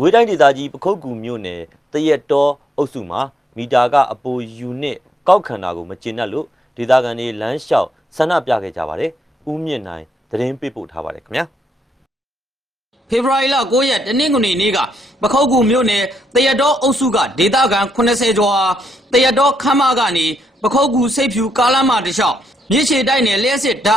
ကွေးတိုင်းဒေသကြီးပခုတ်ကူမြို့နယ်တရက်တော်အုပ်စုမှာမီတာကအပိုယူနစ်ကောက်ခံတာကိုမကျေနပ်လို့ဒေသခံတွေလမ်းလျှောက်ဆန္ဒပြခဲ့ကြပါတယ်။ဦးမြင့်နိုင်သတင်းပေးပို့ထားပါတယ်ခင်ဗျာ။ဖေဖော်ဝါရီလ9ရက်တနင်္ဂနွေနေ့ကပခုတ်ကူမြို့နယ်တရတော်အုပ်စုကဒေသခံ80ကျော်ဟာတရတော်ခမ်းမကနေပခုတ်ကူစိတ်ဖြူကားလမ်းမတစ်လျှောက်မြစ်ချေတိုက်နယ်လျှက်စစ်ဓာ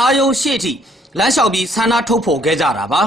အားယုံရှေ့ထိလမ်းလျှောက်ပြီးဆန္ဒထုတ်ဖော်ခဲ့ကြတာပါ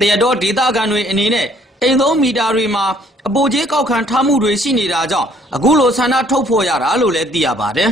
တရတော်ဒေသခံတွေအနေနဲ့အိမ်သုံးမီတာတွေမှာအပိုကြီးကောက်ခံထားမှုတွေရှိနေတာကြောင့်အခုလိုဆန္ဒထုတ်ဖော်ရတာလို့လည်းသိရပါတယ်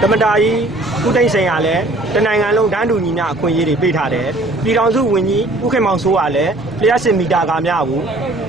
တမတာကြီးဦးသိန်းစိန်ကလည်းတနိုင်ငံလုံးဒန်းတူညီမျှအခွင့်အရေးတွေပေးထားတယ်ပြည်ထောင်စုဝန်ကြီးဦးခင်မောင်စိုးကလည်းလျှက်စစ်မီတာကားများကို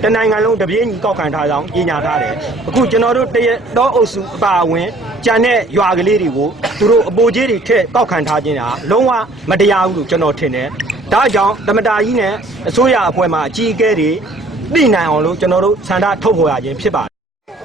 တနိုင်ငံလုံးတပြေးညီကောက်ခံထားကြောင်းကြေညာထားတယ်အခုကျွန်တော်တို့တရတော့အုပ်စုအပါအဝင်ကြံတဲ့ရွာကလေးတွေကိုသူတို့အပိုကြီးတွေထည့်ကောက်ခံထားခြင်းဟာလုံးဝမတရားဘူးလို့ကျွန်တော်ထင်တယ် ဒါကြောင့်တမတာကြီးနဲ့အစိုးရအဖွဲ့မှအကြီးအကဲတွေသိနိုင်အောင်လို့ကျွန်တော်တို့ဆန္ဒထုတ်ဖော်ရခြင်းဖြစ်ပါတယ်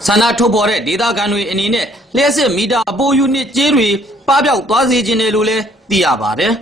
ဆန္ဒထုတ်ဖော်တဲ့ဒေသခံတွေအနေနဲ့လျှက်စစ်မီတာအပိုယူနစ်ကျေးတွေပပျောက်သွားစေခြင်းတယ်လို့လည်းသိရပါတယ်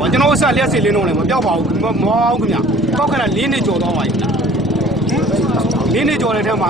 ဟောကျွန်တော်ဆက်လက်စစ်လင်းတော့လည်းမပြောက်ပါဘူးမမအောင်ခင်ဗျပောက်ခဏ၄နှစ်ကျော်သွားပါပြီခင်ဗျ၄နှစ်ကျော်တဲ့ထက်မှာ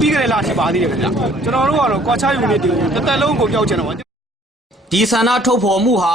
ပြီးခဲ့တဲ့လထိပါသေးတယ်ခင်ဗျကျွန်တော်တို့ကတော့ကွာချယူနေတယ်တစ်သက်လုံးကိုပြောက်ချင်တော့ပါဒီဆန္ဒထုတ်ဖော်မှုဟာ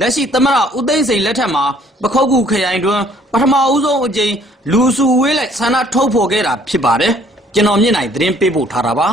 လက်ရှိသမရဦးသိန်းစိန်လက်ထက်မှာပခုတ်ကူခရိုင်တွင်ပထမဦးဆုံးအကြိမ်လူစုဝေးလိုက်ဆန္ဒထုတ်ဖော်ခဲ့တာဖြစ်ပါတယ်ကျွန်တော်မြင့်နိုင်သတင်းပေးပို့ထားတာပါ